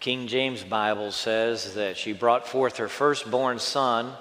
King James Bible says that she brought forth her firstborn son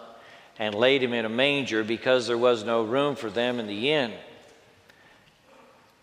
and laid him in a manger because there was no room for them in the inn.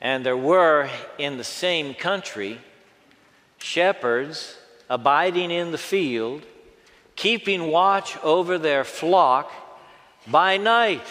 And there were in the same country shepherds abiding in the field, keeping watch over their flock by night.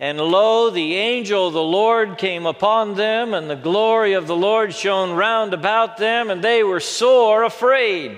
And lo, the angel of the Lord came upon them, and the glory of the Lord shone round about them, and they were sore afraid.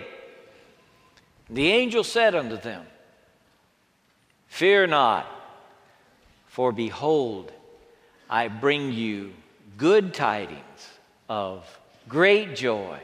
The angel said unto them, Fear not, for behold, I bring you good tidings of great joy,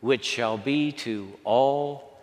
which shall be to all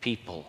people.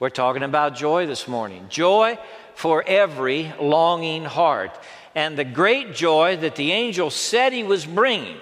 We're talking about joy this morning. Joy for every longing heart. And the great joy that the angel said he was bringing,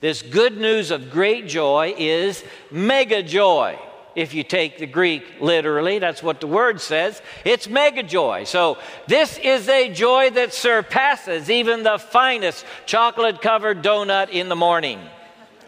this good news of great joy, is mega joy. If you take the Greek literally, that's what the word says. It's mega joy. So, this is a joy that surpasses even the finest chocolate covered donut in the morning.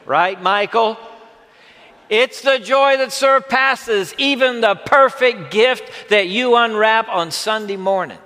Right, Michael? It's the joy that surpasses even the perfect gift that you unwrap on Sunday morning.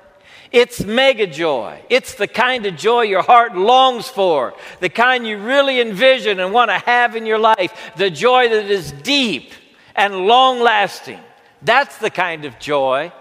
It's mega joy. It's the kind of joy your heart longs for, the kind you really envision and want to have in your life, the joy that is deep and long lasting. That's the kind of joy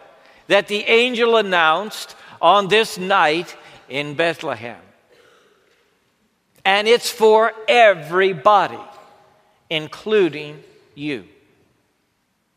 that the angel announced on this night in Bethlehem. And it's for everybody including you.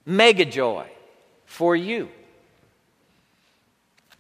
Mega joy for you.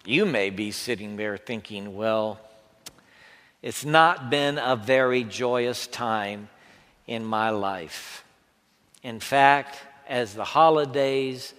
You may be sitting there thinking, well, it's not been a very joyous time in my life. In fact, as the holidays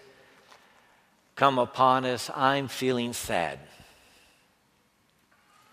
come upon us, I'm feeling sad,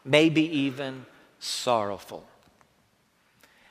maybe even sorrowful.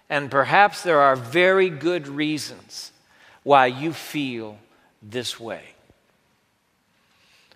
And perhaps there are very good reasons why you feel this way.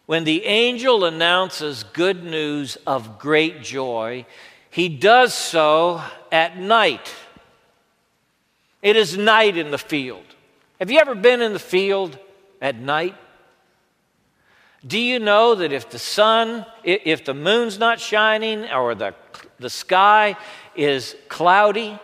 When the angel announces good news of great joy, he does so at night. It is night in the field. Have you ever been in the field at night? Do you know that if the sun, if the moon's not shining or the, the sky is cloudy,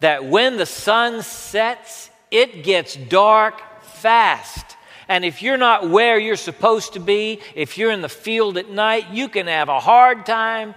that when the sun sets, it gets dark fast. And if you're not where you're supposed to be, if you're in the field at night, you can have a hard time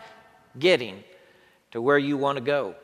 getting to where you want to go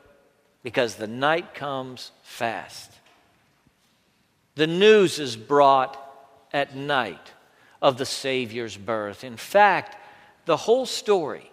because the night comes fast. The news is brought at night of the Savior's birth. In fact, the whole story,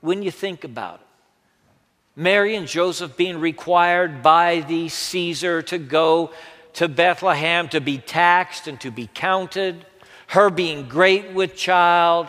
when you think about it, Mary and Joseph being required by the Caesar to go to Bethlehem to be taxed and to be counted, her being great with child,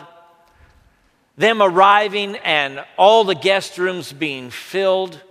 them arriving and all the guest rooms being filled,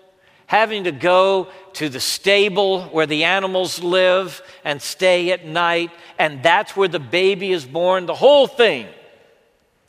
having to go to the stable where the animals live and stay at night, and that's where the baby is born. The whole thing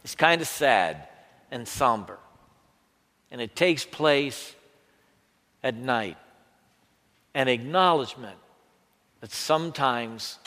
is kind of sad and somber. And it takes place at night. An acknowledgement that sometimes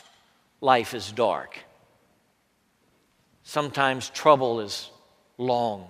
life is dark. Sometimes trouble is long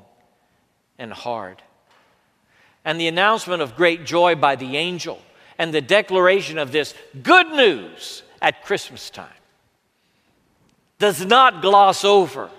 and hard. And the announcement of great joy by the angel and the declaration of this good news at Christmas time does not gloss over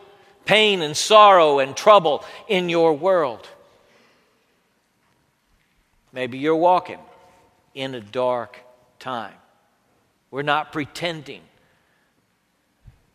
pain and sorrow and trouble in your world. Maybe you're walking in a dark time. We're not pretending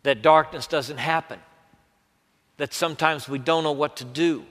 that darkness doesn't happen, that sometimes we don't know what to do,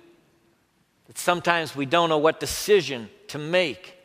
that sometimes we don't know what decision to make,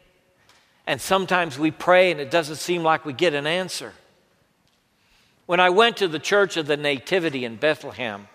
and sometimes we pray and it doesn't seem like we get an answer. When I went to the Church of the Nativity in Bethlehem,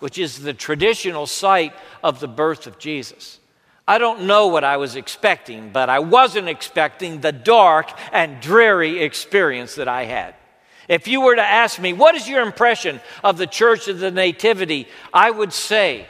which is the traditional site of the birth of Jesus, I don't know what I was expecting, but I wasn't expecting the dark and dreary experience that I had. If you were to ask me, what is your impression of the Church of the Nativity? I would say,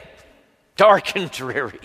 dark and dreary.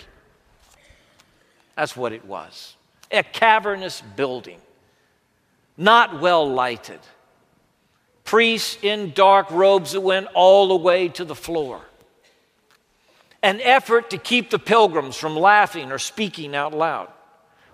That's what it was. a cavernous building, not well lighted. Priests in dark robes that went all the way to the floor. An effort to keep the pilgrims from laughing or speaking out loud,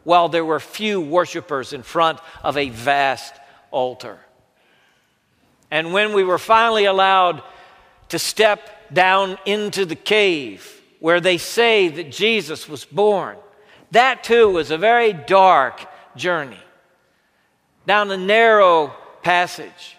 while there were few worshipers in front of a vast altar. And when we were finally allowed to step down into the cave where they say that Jesus was born, that too was a very dark journey down a narrow passage.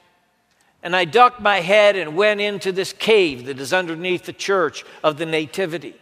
And I ducked my head and went into this cave that is underneath the church of the Nativity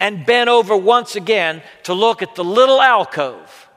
and bent over once again to look at the little alcove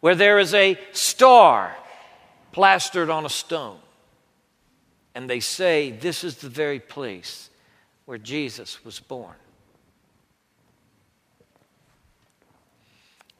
where there is a star plastered on a stone. And they say this is the very place where Jesus was born.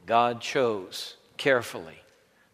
God chose carefully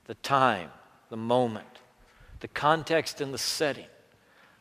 the time, the moment, the context, and the setting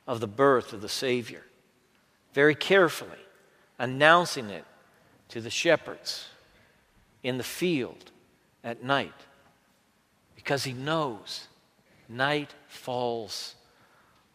of the birth of the Savior, very carefully, announcing it to the shepherds in the field at night, because He knows night falls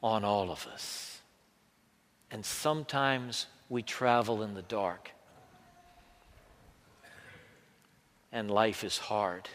on all of us. And sometimes we travel in the dark and life is hard.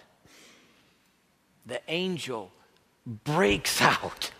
The angel breaks out,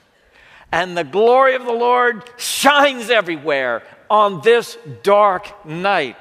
and the glory of the Lord shines everywhere on this dark night.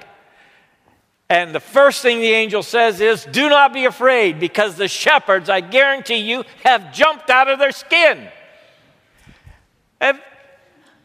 And the first thing the angel says is, Do not be afraid, because the shepherds, I guarantee you, have jumped out of their skin.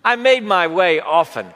I made my way often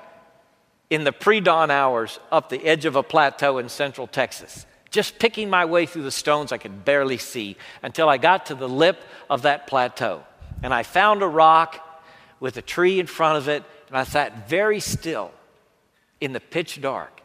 in the pre dawn hours up the edge of a plateau in central Texas just picking my way through the stones I could barely see until I got to the lip of that plateau. And I found a rock with a tree in front of it, and I sat very still in the pitch dark,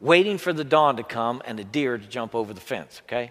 waiting for the dawn to come and a deer to jump over the fence, okay?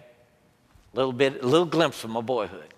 A little bit, a little glimpse of my boyhood.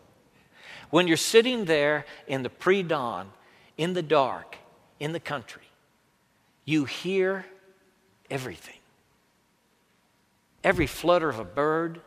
When you're sitting there in the pre dawn, in the dark, in the country, you hear everything every flutter of a bird,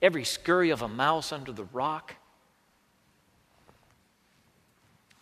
every scurry of a mouse under the rock.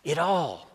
It all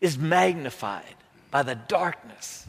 is magnified by the darkness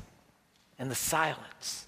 and the silence.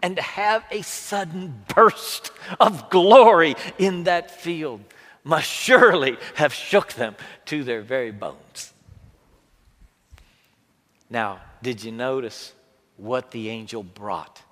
And to have a sudden burst of glory in that field must surely have shook them to their very bones. Now, did you notice what the angel brought?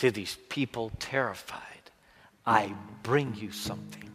To these people terrified. I bring you something.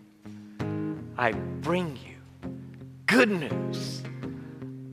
I bring you good news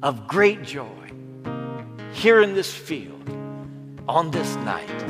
of great joy here in this field on this night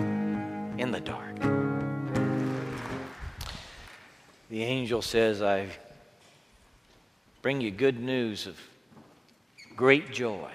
in the dark. The angel says, I bring you good news of great joy,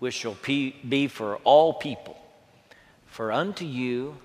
which shall be for all people. For unto you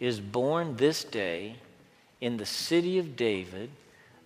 is born this day in the city of David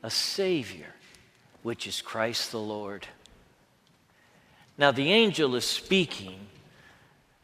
a Savior, which is Christ the Lord. Now, the angel is speaking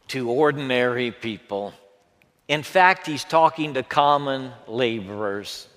to ordinary people. In fact, he's talking to common laborers.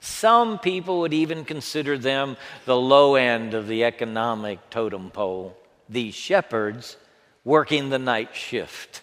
Some people would even consider them the low end of the economic totem pole, these shepherds working the night shift.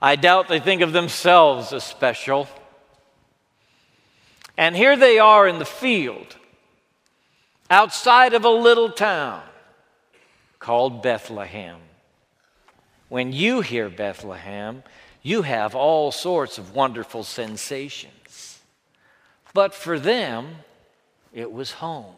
I doubt they think of themselves as special. And here they are in the field, outside of a little town called Bethlehem. When you hear Bethlehem, you have all sorts of wonderful sensations. But for them, it was home.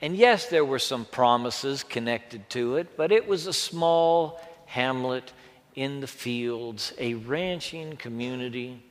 And yes, there were some promises connected to it, but it was a small hamlet in the fields, a ranching community.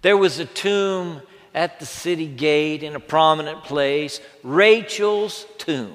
There was a tomb at the city gate in a prominent place, Rachel's tomb.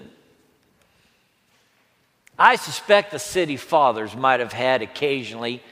I suspect the city fathers might have had occasionally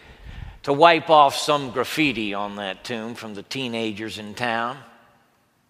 to wipe off some graffiti on that tomb from the teenagers in town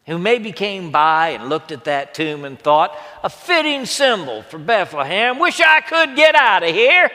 who maybe came by and looked at that tomb and thought, a fitting symbol for Bethlehem. Wish I could get out of here.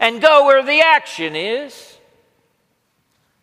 And go where the action is.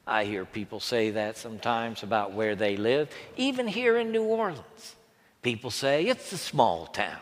I hear people say that sometimes about where they live, even here in New Orleans. People say it's a small town.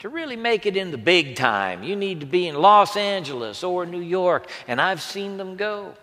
To really make it in the big time, you need to be in Los Angeles or New York, and I've seen them go.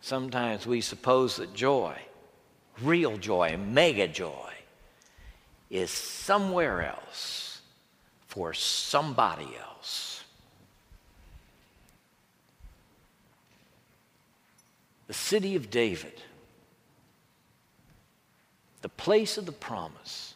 Sometimes we suppose that joy, real joy, mega joy, is somewhere else for somebody else. The city of David, the place of the promise.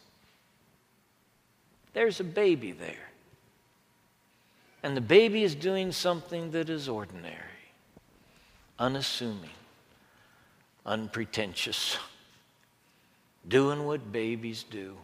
There's a baby there. And the baby is doing something that is ordinary, unassuming, unpretentious, doing what babies do,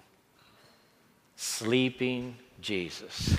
sleeping Jesus.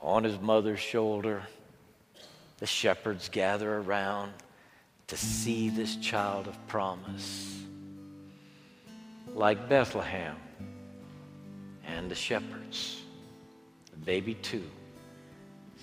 On his mother's shoulder. The shepherds gather around to see this child of promise. Like Bethlehem, and the shepherds. The baby, too,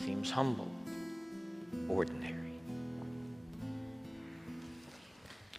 seems humble, ordinary.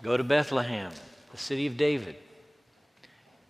Go to Bethlehem, the city of David.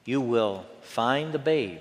You will find the babe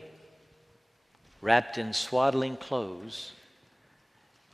wrapped in swaddling clothes,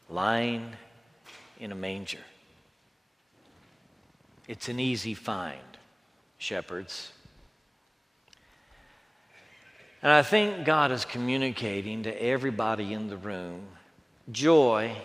lying in a manger. It's an easy find, shepherds. And I think God is communicating to everybody in the room joy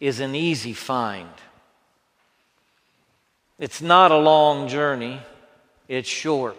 is an easy find. It's not a long journey, it's short.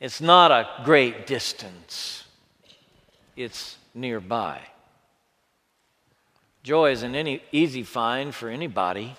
It's not a great distance, it's nearby. Joy is an any, easy find for anybody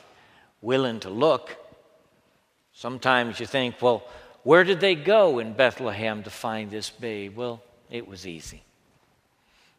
willing to look. Sometimes you think, well, where did they go in Bethlehem to find this babe? Well, it was easy.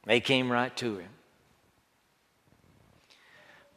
They came right to him.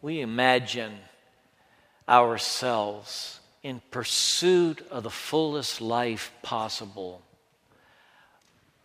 We imagine ourselves in pursuit of the fullest life possible.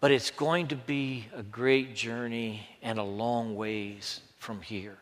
But it's going to be a great journey and a long ways from here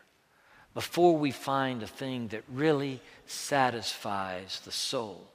before we find a thing that really satisfies the soul.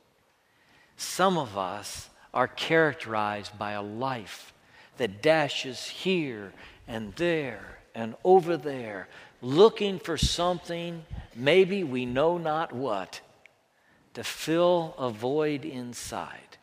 Some of us are characterized by a life that dashes here and there and over there, looking for something, maybe we know not what, to fill a void inside.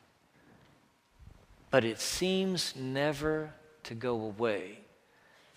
But it seems never to go away,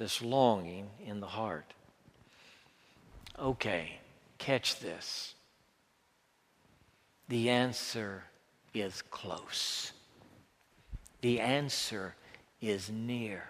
this longing in the heart. Okay, catch this. The answer is close. The answer is near.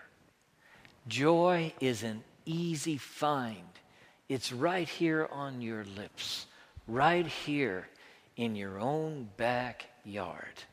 Joy is an easy find. It's right here on your lips, right here in your own backyard.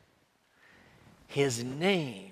His name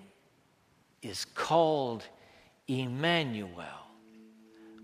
is called Emmanuel,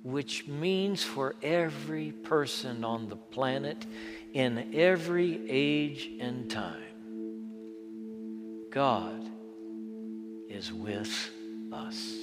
which means for every person on the planet in every age and time God is with us.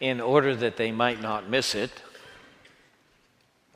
In order that they might not miss it,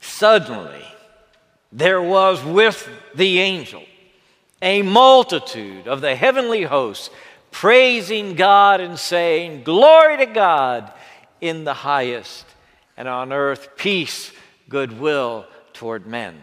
suddenly there was with the angel a multitude of the heavenly hosts praising God and saying, Glory to God in the highest, and on earth peace, goodwill toward men.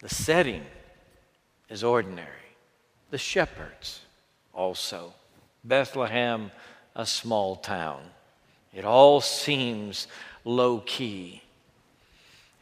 The setting is ordinary. The shepherds also. Bethlehem, a small town. It all seems low key.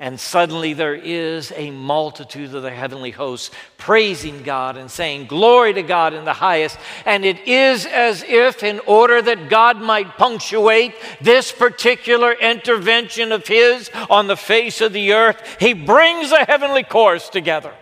And suddenly there is a multitude of the heavenly hosts praising God and saying, Glory to God in the highest. And it is as if, in order that God might punctuate this particular intervention of His on the face of the earth, He brings a heavenly chorus together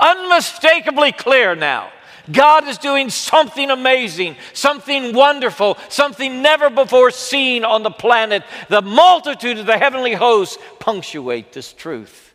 unmistakably clear now. God is doing something amazing, something wonderful, something never before seen on the planet. The multitude of the heavenly hosts punctuate this truth.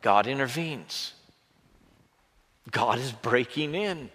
God intervenes. God is breaking in.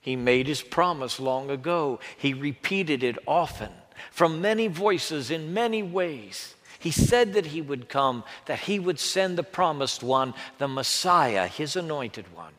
He made his promise long ago. He repeated it often from many voices in many ways. He said that he would come, that he would send the promised one, the Messiah, his anointed one.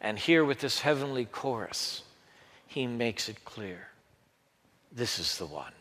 And here with this heavenly chorus, he makes it clear this is the one.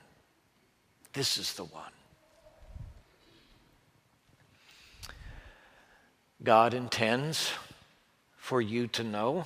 This is the one. God intends for you to know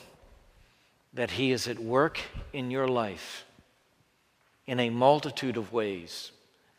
that He is at work in your life in a multitude of ways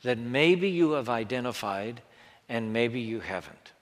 that maybe you have identified and maybe you haven't.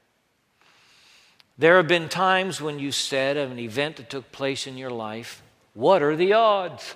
There have been times when you said of an event that took place in your life, What are the odds?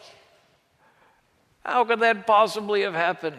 How could that possibly have happened?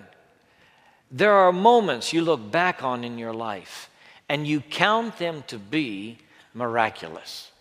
There are moments you look back on in your life and you count them to be miraculous.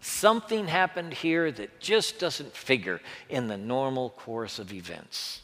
Something happened here that just doesn't figure in the normal course of events.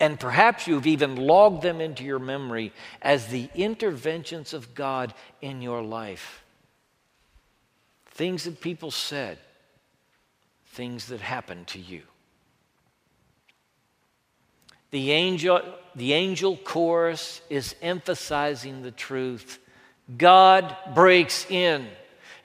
And perhaps you've even logged them into your memory as the interventions of God in your life. Things that people said, things that happened to you. The angel, the angel chorus is emphasizing the truth. God breaks in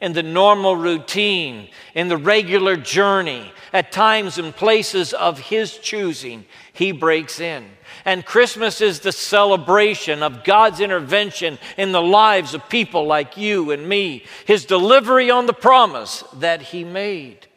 in the normal routine, in the regular journey, at times and places of His choosing, He breaks in. And Christmas is the celebration of God's intervention in the lives of people like you and me, His delivery on the promise that He made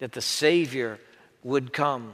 that the Savior would come.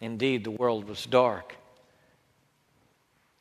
Indeed, the world was dark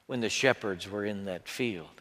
when the shepherds were in that field.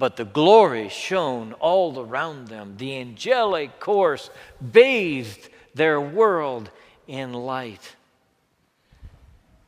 But the glory shone all around them. The angelic course bathed their world in light.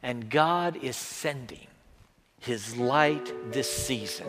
And God is sending His light this season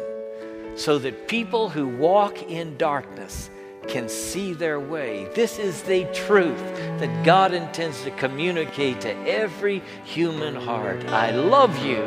so that people who walk in darkness can see their way. This is the truth that God intends to communicate to every human heart. I love you.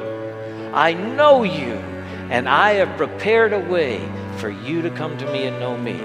I know you. And I have prepared a way for you to come to me and know me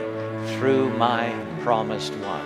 through my promised one.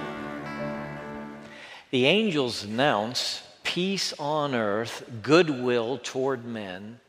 The angels announce peace on earth, goodwill toward men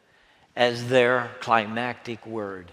as their climactic word.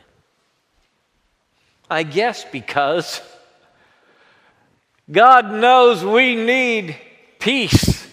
I guess because God knows we need peace.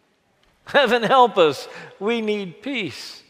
Heaven help us, we need peace.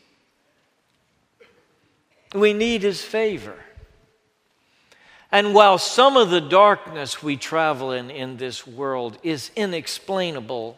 We need His favor. And while some of the darkness we travel in in this world is inexplainable,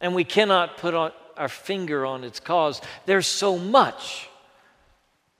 and we cannot put our finger on its cause, there's so much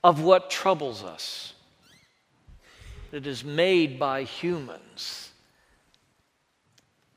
of what troubles us that is made by humans,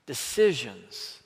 decisions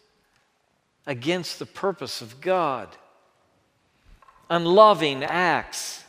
against the purpose of God, unloving acts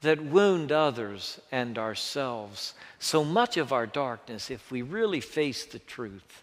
that wound others and ourselves. So much of our darkness, if we really face the truth,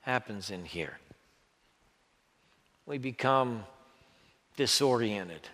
happens in here. We become disoriented.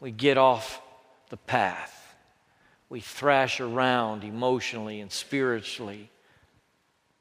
We get off the path we thrash around emotionally and spiritually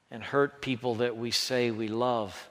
and hurt people that we say we love.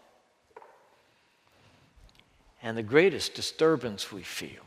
And the greatest disturbance we feel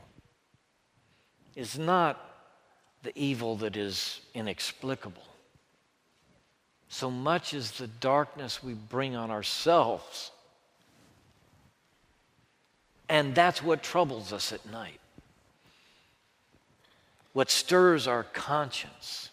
is not the evil that is inexplicable, so much as the darkness we bring on ourselves. And that's what troubles us at night what stirs our conscience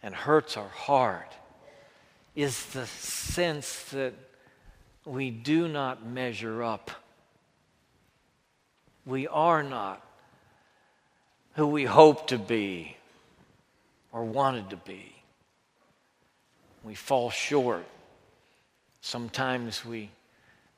and hurts our heart is the sense that we do not measure up. We are not who we hope to be or wanted to be. We fall short. Sometimes we,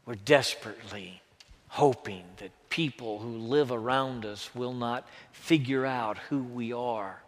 we're desperately hoping that people who live around us will not figure out who we are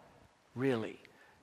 really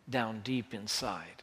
down deep inside.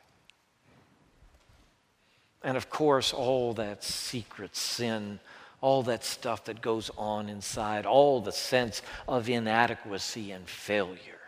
And of course, all that secret sin, all that stuff that goes on inside, all the sense of inadequacy and failure.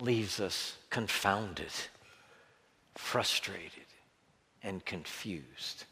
Leaves us confounded, frustrated, and confused.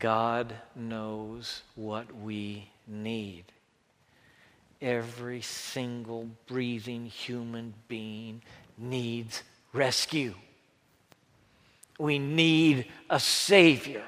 God knows what we need. Every single breathing human being needs rescue. We need a Savior.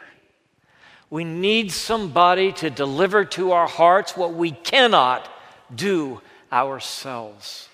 We need somebody to deliver to our hearts what we cannot do ourselves.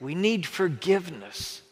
We need forgiveness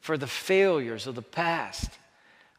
for the failures of the past.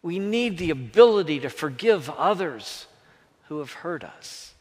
We need the ability to forgive others who have hurt us.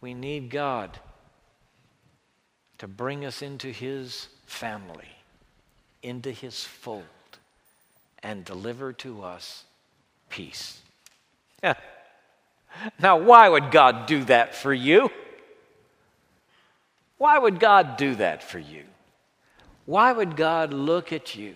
We need God to bring us into His family, into His fold, and deliver to us peace. now, why would God do that for you? Why would God do that for you? Why would God look at you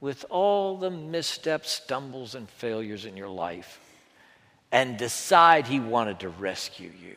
with all the missteps, stumbles, and failures in your life and decide He wanted to rescue you?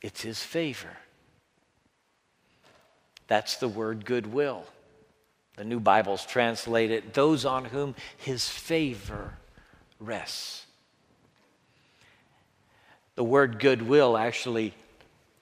It's His favor. That's the word goodwill. The new Bibles translate it those on whom His favor rests. The word goodwill actually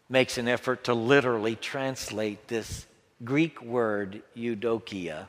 makes an effort to literally translate this Greek word eudokia.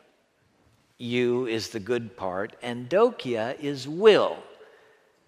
Eu is the good part, and dokia is will,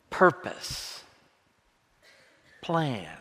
purpose, plan.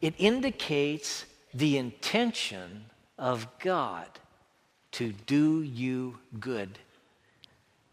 It indicates the intention of God to do you good.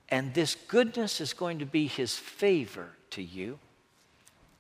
And this goodness is going to be His favor to you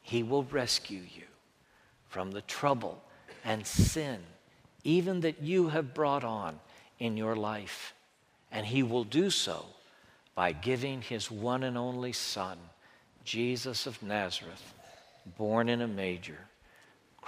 he will rescue you from the trouble and sin, even that you have brought on in your life. And He will do so by giving His one and only Son, Jesus of Nazareth, born in a manger,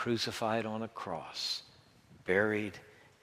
crucified on a cross, buried,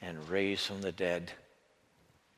and raised from the dead.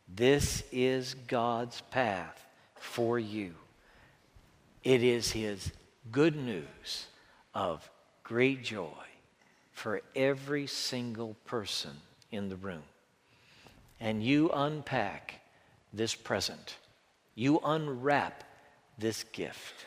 This is God's path for you. It is His good news of great joy for every single person in the room. And you unpack this present, you unwrap this gift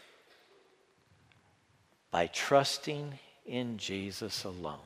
by trusting in Jesus alone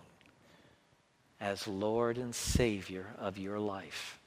as Lord and Savior of your life.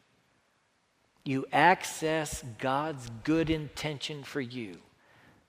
You access God's good intention for you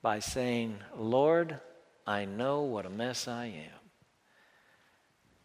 by saying, Lord, I know what a mess I am.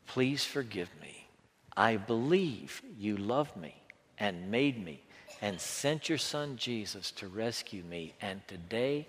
Please forgive me. I believe you love me and made me and sent your son Jesus to rescue me. And today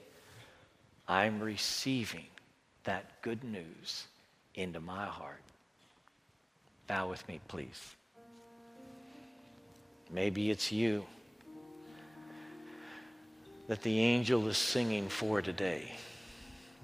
I'm receiving that good news into my heart. Bow with me, please. Maybe it's you that the angel is singing for today.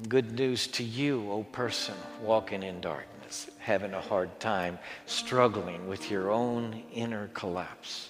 Good news to you, O person walking in darkness, having a hard time, struggling with your own inner collapse.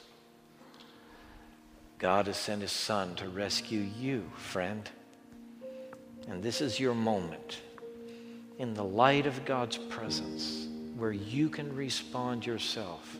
God has sent his son to rescue you, friend. And this is your moment in the light of God's presence where you can respond yourself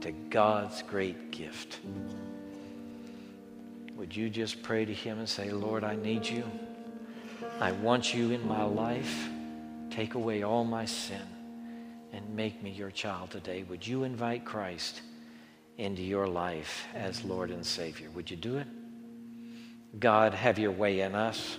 to God's great gift. Would you just pray to him and say, Lord, I need you. I want you in my life. Take away all my sin and make me your child today. Would you invite Christ into your life as Lord and Savior? Would you do it? God, have your way in us.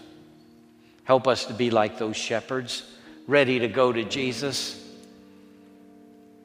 Help us to be like those shepherds, ready to go to Jesus,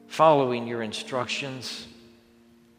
following your instructions,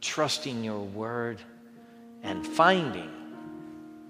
trusting your word, and finding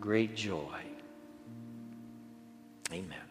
great joy. Amen.